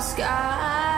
sky.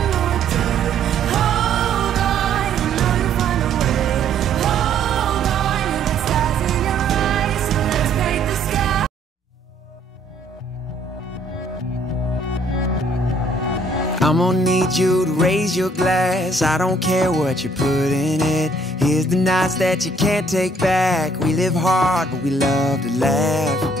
I'm gonna need you to raise your glass. I don't care what you put in it. Here's the nights that you can't take back. We live hard, but we love to laugh.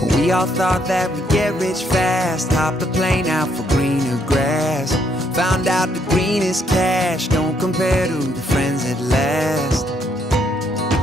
And we all thought that we'd get rich fast. Hop the plane out for greener grass. Found out the green is cash. Don't compare to the friends that last.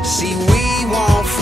See, we won't.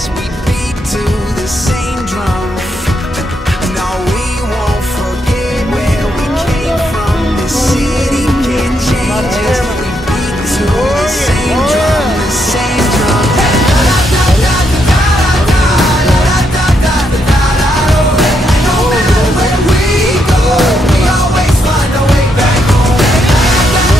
sweet.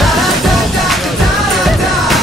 la da da da da da.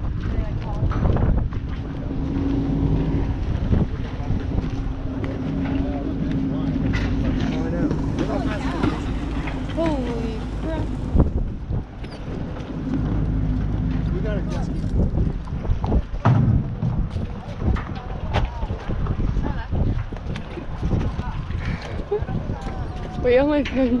you hold my phone?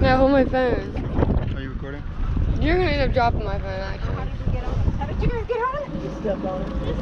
No, hold my phone. Are you recording? You're gonna end up dropping my phone, actually. How did you get on? How did you guys get on? Just step on it. Just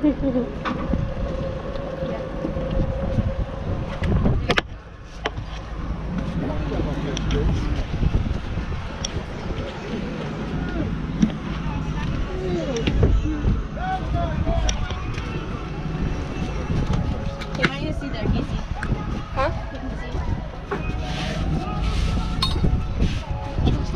step on it.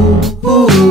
Ooh, ooh,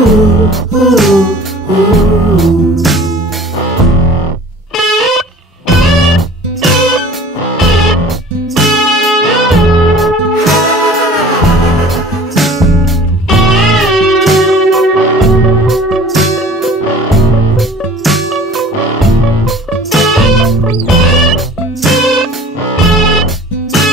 Ooh, ooh,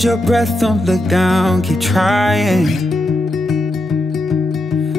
Hold your breath, don't look down, keep trying.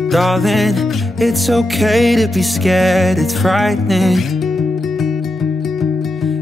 Darling, it's okay to be scared, it's frightening.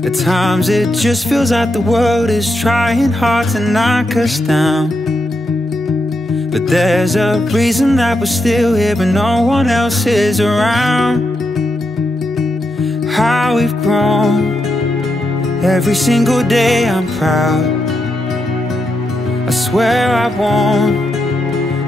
At times it just feels like the world is trying hard to knock us down. But there's a reason that we're still here and no one else is around. How we've grown, every single day I'm proud. Swear I won't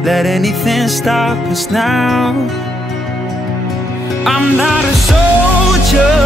let anything stop us now. I'm not a soldier,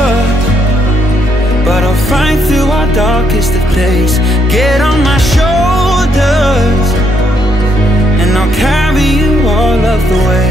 but I'll fight through our darkest of days. Get on my shoulders, and I'll carry you all of the way.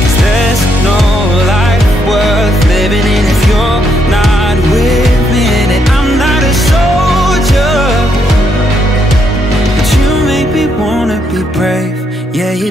Cause there's no life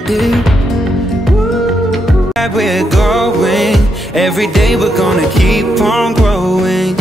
do. We're going, every day we're gonna keep on growing.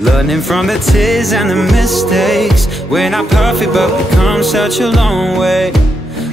Learning from the tears and the mistakes. We're not perfect but we've come such a long way.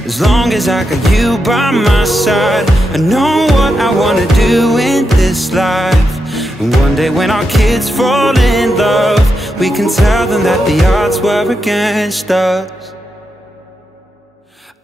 As long as I got you by my side I know what I wanna do in this life. And one day when our kids fall in love We can tell them that the odds were against us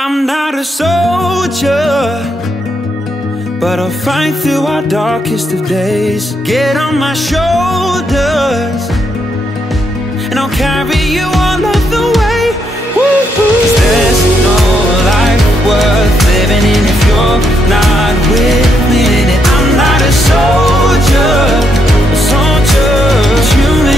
I'm not a soldier, but I'll fight through our darkest of days. Get on my shoulders,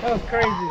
That was crazy.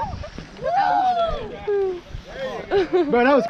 Bro, that was.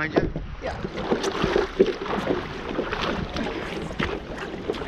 Yeah.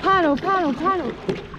Paddle, paddle, paddle.